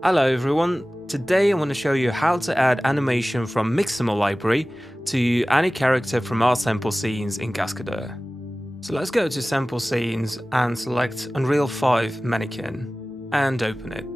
Hello everyone, today I want to show you how to add animation from Mixamo library to any character from our sample scenes in Cascadeur. So let's go to sample scenes and select Unreal 5 mannequin and open it.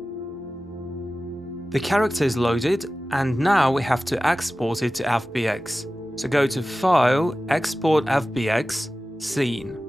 The character is loaded and now we have to export it to FBX. So go to File, Export FBX, Scene.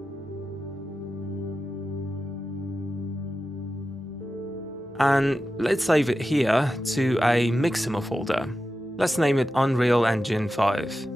And let's save it here to a Mixamo folder. Let's name it Unreal Engine 5.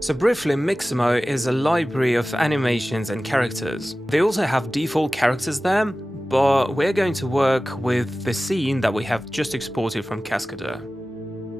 So briefly, Mixamo is a library of animations and characters. They also have default characters there, but we're going to work with the scene that we have just exported from Cascadeur.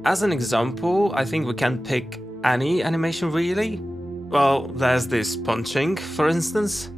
As an example, I think we can pick any animation really. Well, there's this punching, for instance.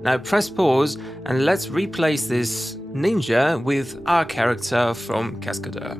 Now press pause and let's replace this ninja with our character from Cascadeur.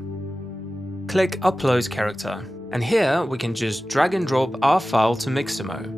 Click Upload Character, and here we can just drag and drop our file to Mixamo.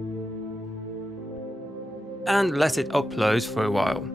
And let it upload for a while.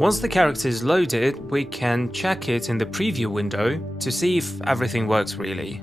Once the character is loaded, we can check it in the preview window to see if everything works really.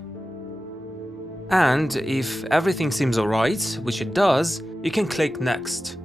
And if everything seems alright, which it does, you can click next.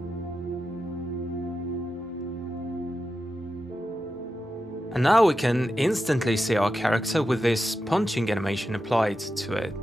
And now we can instantly see our character with this punching animation applied to it.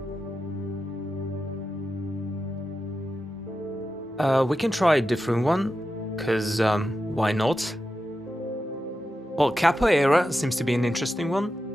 Uh, we can try a different one, because um, why not? Well, Capoeira seems to be an interesting one.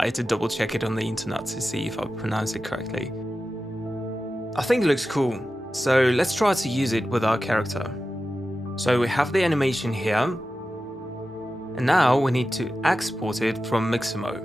I had to double check it on the internet to see if I pronounced it correctly. I think it looks cool, so let's try to use it with our character. So we have the animation here, and now we need to export it from Mixamo.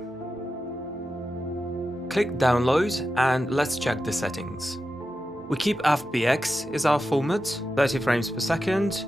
Click download and let's check the settings. We keep FBX as our format, 30 frames per second.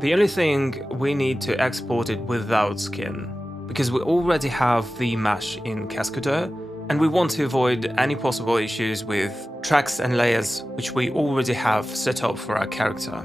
The only thing we need to export it without skin because we already have the mesh in Cascadeur and we want to avoid any possible issues with tracks and layers which we already have set up for our character.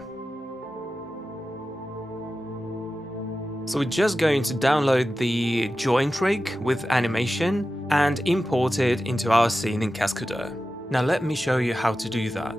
So we're just going to download the joint rig with animation and import it into our scene in Cascadeur. Now let me show you how to do that.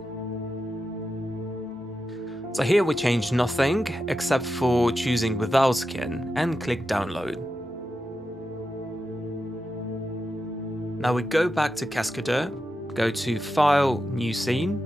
So here we change nothing except for choosing without skin and click download. Now we go back to Cascadeur, go to File, New Scene,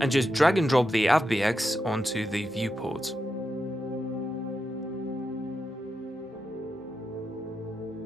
and just drag and drop the FBX onto the viewport.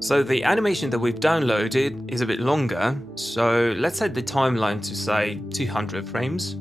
So the animation that we've downloaded is a bit longer, so let's set the timeline to say 200 frames.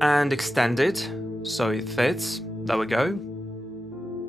And extend it so it fits, there we go.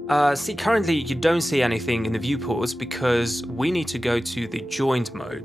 Uh, see, currently you don't see anything in the viewports because we need to go to the joint mode.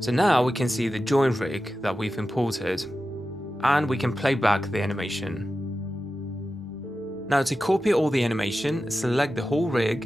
So now we can see the joint rig that we've imported and we can play back the animation. Now to copy all the animation, select the whole rig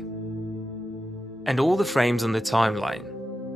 and all the frames on the timeline,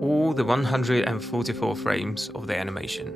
all the 144 frames of the animation.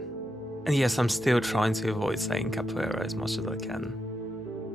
And yes, I'm still trying to avoid saying capoeira as much as I can.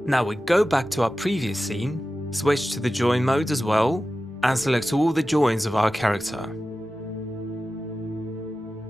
Now we go back to our previous scene, switch to the joint mode as well, and select all the joints of our character.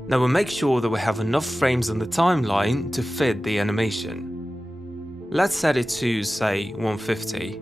Now we'll make sure that we have enough frames on the timeline to fit the animation. Let's set it to, say, 150.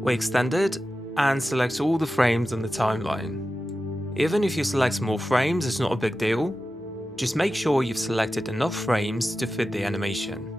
We extend it and select all the frames on the timeline. Even if you select more frames, it's not a big deal. Just make sure you've selected enough frames to fit the animation.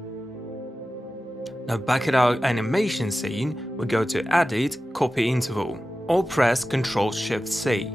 Now back at our animation scene, we go to Edit, Copy Interval, or press Ctrl Shift C.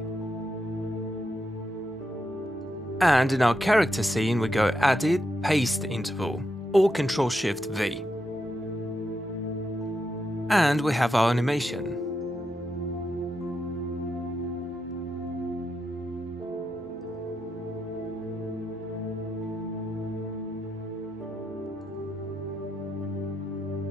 And in our character scene, we go Edit, Paste Interval, or Ctrl Shift V. And we have our animation.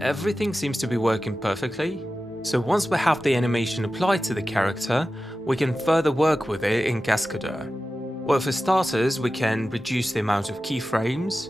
Everything seems to be working perfectly, So once we have the animation applied to the character, we can further work with it in Cascadeur. Well, for starters, we can reduce the amount of keyframes.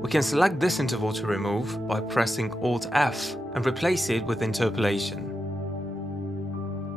We can select this interval to remove by pressing Alt F and replace it with interpolation.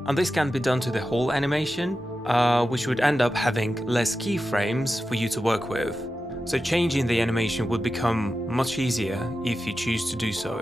And this can be done to the whole animation, uh, which would end up having less keyframes for you to work with. So changing the animation would become much easier if you choose to do so.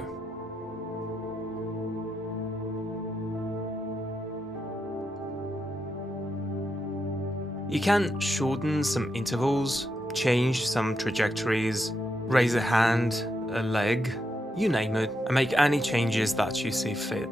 You can shorten some intervals, change some trajectories, raise a hand, a leg, you name it, and make any changes that you see fit.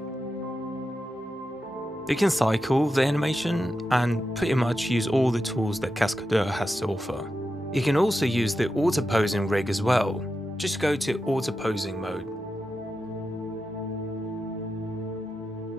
You can cycle the animation and pretty much use all the tools that Cascadeur has to offer. You can also use the auto posing rig as well. Just go to auto posing mode.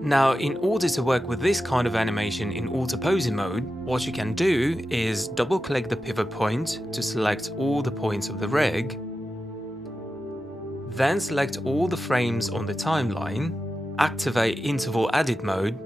Now, in order to work with this kind of animation in auto posing mode, what you can do is double click the pivot point to select all the points of the rig, then select all the frames on the timeline, activate interval edit mode,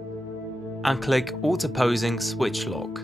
and click Auto Posing Switch Lock.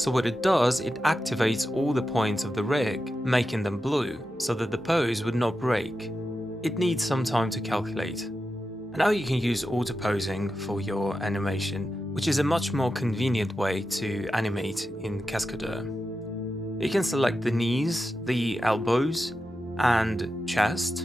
So what it does, it activates all the points of the rig, making them blue, so that the pose would not break. It needs some time to calculate. And now you can use auto posing for your animation, which is a much more convenient way to animate in Cascadeur. You can select the knees, the elbows, and chest,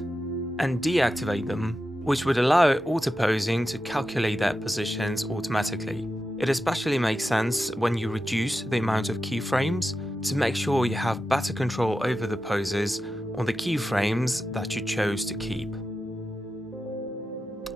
and deactivate them which would allow auto-posing to calculate their positions automatically. It especially makes sense when you reduce the amount of keyframes to make sure you have better control over the poses on the keyframes that you chose to keep.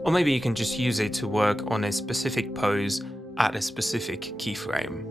Or maybe you can just use it to work on a specific pose at a specific keyframe.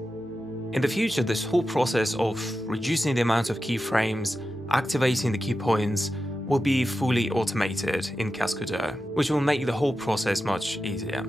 In the future, this whole process of reducing the amount of keyframes, activating the key points, will be fully automated in Cascadeur, which will make the whole process much easier.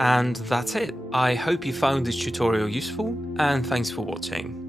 And that's it. I hope you found this tutorial useful and thanks for watching.